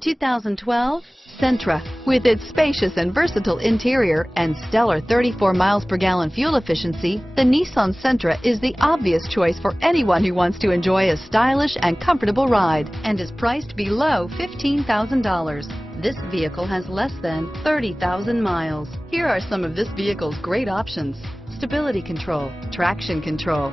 2012 Sentra. With its spacious and versatile interior and stellar 34 miles per gallon fuel efficiency, the Nissan Sentra is the obvious choice for anyone who wants to enjoy a stylish and comfortable ride and is priced below $15,000. This vehicle has less than 30,000 miles. Here are some of this vehicle's great options. Stability control, traction control,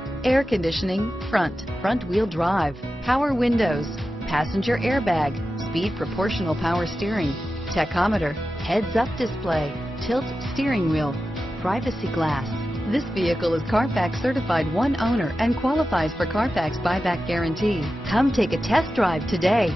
air conditioning, front, front wheel drive, power windows, passenger airbag, speed proportional power steering, tachometer, heads-up display, tilt steering wheel, privacy glass. This vehicle is Carfax certified one owner and qualifies for Carfax buyback guarantee. Come take a test drive today.